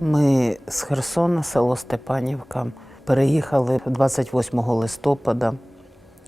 Ми з Херсона, село Степанівка, переїхали 28 листопада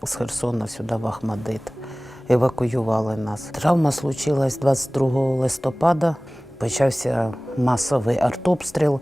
з Херсона сюди в Ахмадит. Евакуювали нас. Травма случилась 22 листопада. Почався масовий артобстріл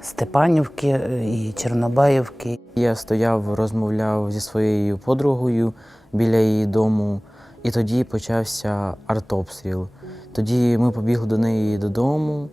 Степанівки е, і Чорнобаївки. Я стояв, розмовляв зі своєю подругою біля її дому, і тоді почався артобстріл. Тоді ми побігли до неї додому,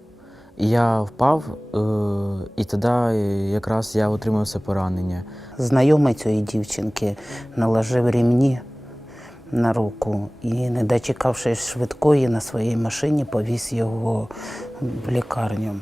я впав, е, і тоді якраз я отримав це поранення. Знайомий цієї дівчинки наложив рівні на руку і, не дочекавшись швидкої на своїй машині, повіз його в лікарню.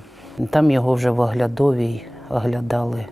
Там його вже в оглядовій оглядали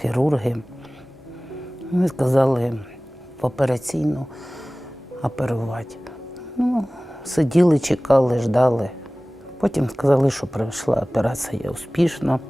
хірурги. Вони сказали в операційну оперувати. Ну, сиділи, чекали, ждали. Потім сказали, що пройшла операція успішно.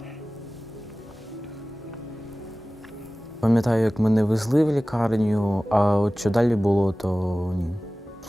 Пам'ятаю, як мене везли в лікарню, а от що далі було, то ні.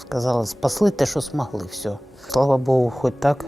Сказали, спасли те, що змогли, все. Слава Богу, хоч так,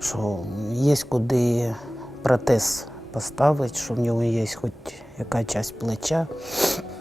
що є куди протез поставити, що в нього є хоч яка часть плеча.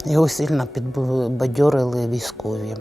Його сильно підбадьорили військові.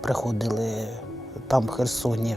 Приходили там, в Херсоні.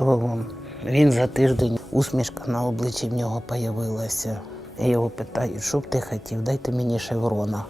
То він за тиждень усмішка на обличчі в нього з'явилася. Я його питаю, що б ти хотів, дайте мені шеврона.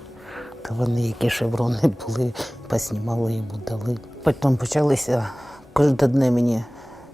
Та вони, які шеврони були, поснімали йому дали. Потім почалися кожнодневні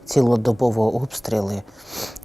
цілодобово обстріли.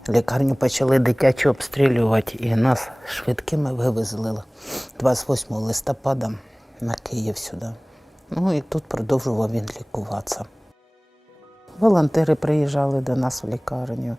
Лікарню почали дитячу обстрілювати і нас швидкими вивезли 28 листопада на Київ сюди. Ну і тут продовжував він лікуватися. Волонтери приїжджали до нас в лікарню,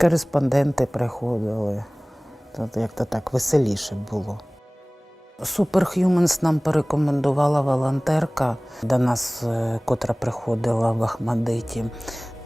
кореспонденти приходили. Тут як-то так веселіше було. Superhumans нам порекомендувала волонтерка до нас, е, котра приходила в Ахмадиті.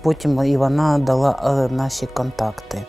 Потім і вона дала е, наші контакти.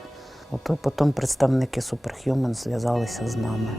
Ото потім представники Superhumans зв'язалися з нами.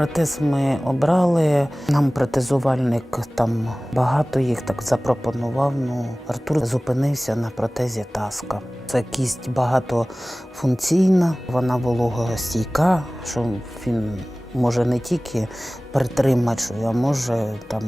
Протез ми обрали. Нам протезувальник там багато їх так запропонував. Ну, Артур зупинився на протезі таска. Це кість багатофункційна, вона вологостійка, що він може не тільки притримати, а може там.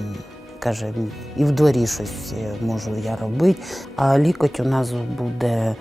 Каже, і в дворі щось можу я робити. А лікоть у нас буде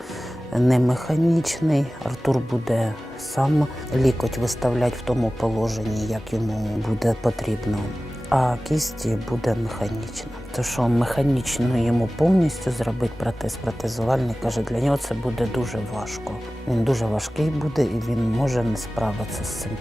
не механічний. Артур буде сам лікоть виставляти в тому положенні, як йому буде потрібно. А кість буде механічна. То що механічно йому повністю зробити протез, протезувальник каже, для нього це буде дуже важко. Він дуже важкий буде і він може не справитися з цим.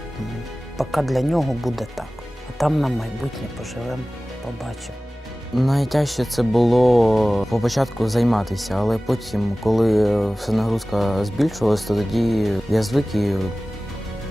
Поки для нього буде так. А там на майбутнє поживемо, побачимо. Найтяжче це було по початку займатися, але потім, коли вся нагрузка збільшувалась, то тоді я звик і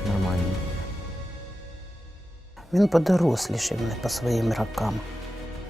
нормально. Він подорослішав не по своїм рокам.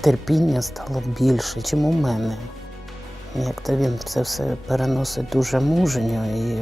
Терпіння стало більше, ніж у мене. Як то він це все переносить дуже мужньо, і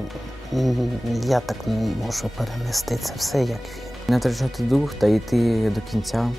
я так не можу перенести це все, як він. Не втрачати дух та йти до кінця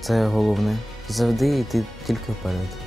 це головне. Завжди йти тільки вперед.